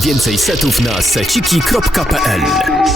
Więcej setów na seciki.pl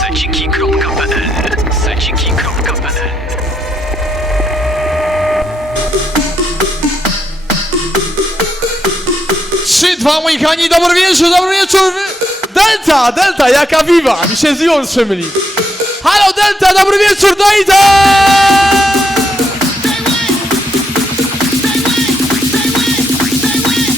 seciki.pl seciki.pl Trzy, dwa, moi kochani, dobry wieczór, dobry wieczór! Delta, Delta, jaka wiwa! Mi się z nią. Halo, Delta, dobry wieczór, no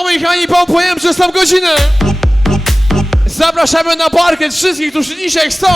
i moi kochani, pompujemy przez tą godzinę! Zapraszamy na parkiet wszystkich, którzy dzisiaj chcą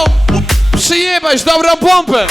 przyjebać dobrą pompę!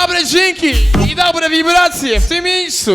Dobre dźwięki i dobre wibracje w tym miejscu!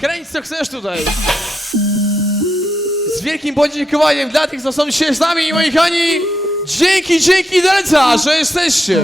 Kręć co chcesz tutaj! Z wielkim podziękowaniem dla tych, co są dzisiaj z nami, moi kochani! Dzięki, dzięki Delca, że jesteście!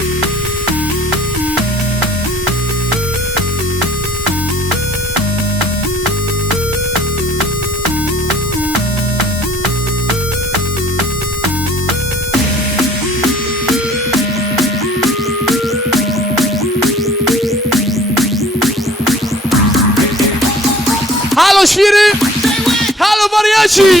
Mariachi,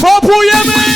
Papu Yemen.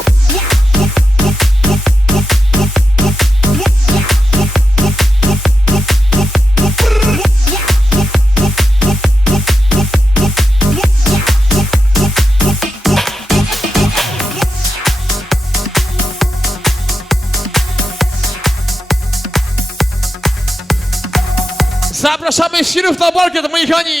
Zapraszamy świrów na parkiet, moi kochani!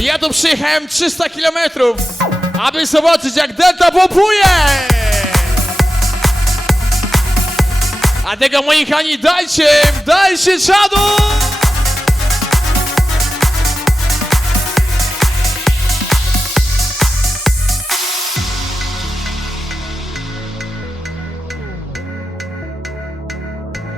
Ja tu przyjechałem 300 km, aby zobaczyć jak Delta pompuje! A tego, moi kochani, dajcie, dajcie czadu!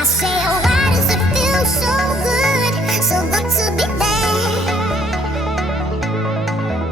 Oh, so.